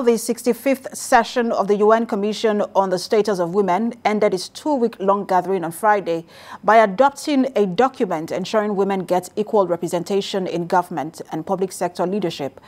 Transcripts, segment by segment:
The 65th session of the UN Commission on the Status of Women ended its two-week-long gathering on Friday by adopting a document ensuring women get equal representation in government and public sector leadership.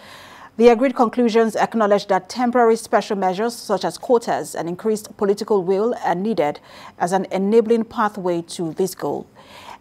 The agreed conclusions acknowledge that temporary special measures such as quotas and increased political will are needed as an enabling pathway to this goal.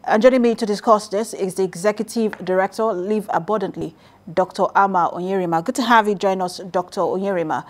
And joining me to discuss this is the Executive Director, Live Abundantly, Dr. Ama Onyerinma. Good to have you join us, Dr. Onyerinma.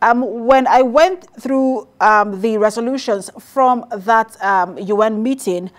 Um, when I went through um, the resolutions from that um, UN meeting,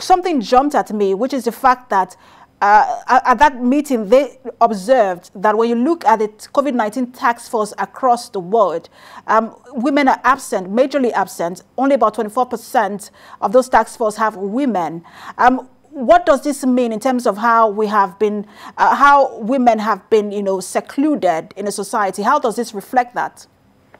something jumped at me, which is the fact that uh, at that meeting, they observed that when you look at the COVID-19 task force across the world, um, women are absent, majorly absent. Only about 24% of those task force have women. Um, what does this mean in terms of how we have been, uh, how women have been, you know, secluded in a society? How does this reflect that?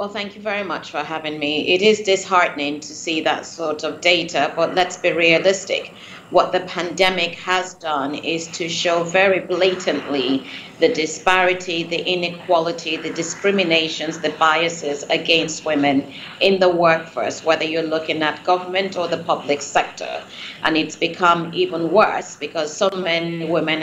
Well, thank you very much for having me. It is disheartening to see that sort of data, but let's be realistic. What the pandemic has done is to show very blatantly the disparity, the inequality, the discriminations, the biases against women in the workforce, whether you're looking at government or the public sector. And it's become even worse because so many women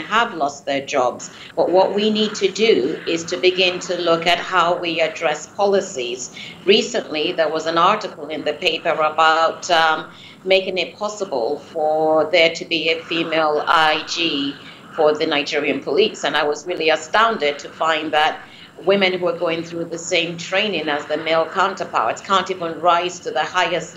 have lost their jobs. But what we need to do is to begin to look at how we address policies. Recently, there was an article in the paper about um, making it possible for there to be a female IG for the Nigerian police. And I was really astounded to find that women who are going through the same training as the male counterparts can't even rise to the highest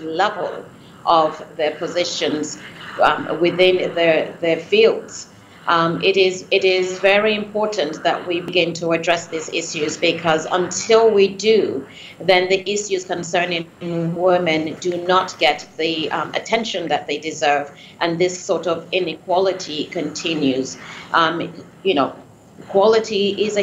level of their positions um, within their, their fields. Um, it is it is very important that we begin to address these issues because until we do, then the issues concerning women do not get the um, attention that they deserve, and this sort of inequality continues. Um, you know, equality is a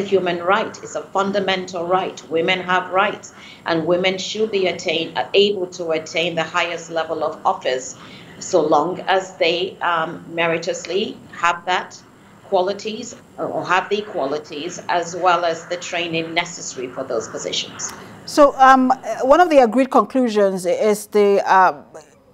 human right; it's a fundamental right. Women have rights, and women should be attain, able to attain the highest level of office so long as they um, meritoriously have that qualities or have the qualities as well as the training necessary for those positions. So um, one of the agreed conclusions is the uh,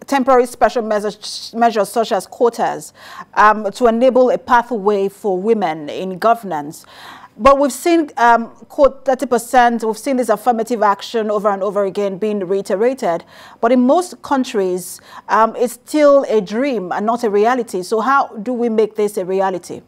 temporary special measures, measures such as quotas um, to enable a pathway for women in governance. But we've seen, um, quote, 30%, we've seen this affirmative action over and over again being reiterated. But in most countries, um, it's still a dream and not a reality. So how do we make this a reality?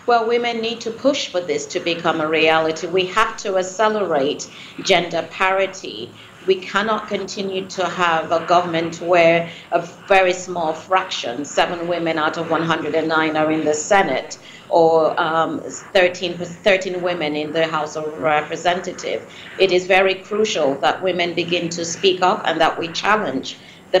Well, women need to push for this to become a reality. We have to accelerate gender parity we cannot continue to have a government where a very small fraction, seven women out of 109, are in the Senate, or um, 13, 13 women in the House of Representatives. It is very crucial that women begin to speak up and that we challenge the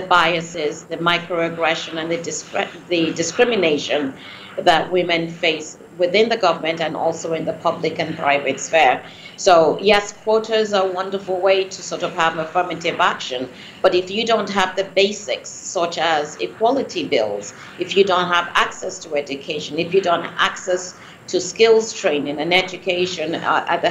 biases, the microaggression, and the, the discrimination that women face within the government and also in the public and private sphere. So yes, quotas are a wonderful way to sort of have affirmative action, but if you don't have the basics such as equality bills, if you don't have access to education, if you don't have access to skills training and education uh, at the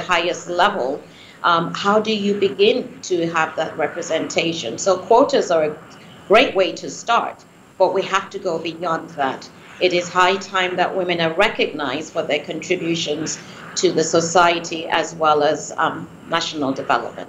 highest level, um, how do you begin to have that representation? So quotas are a great way to start, but we have to go beyond that. It is high time that women are recognized for their contributions to the society as well as um, national development.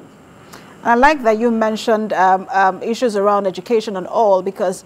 I like that you mentioned um, um, issues around education and all, because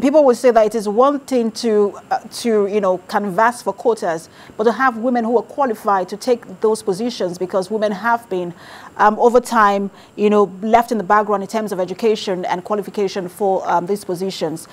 people will say that it is one thing to, uh, to you know, canvass for quotas, but to have women who are qualified to take those positions, because women have been, um, over time, you know, left in the background in terms of education and qualification for um, these positions.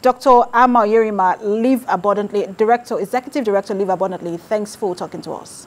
Dr. Ama Onyerinma, Live Abundantly, Director, Executive Director, Live Abundantly, thanks for talking to us.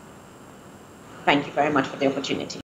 Thank you very much for the opportunity.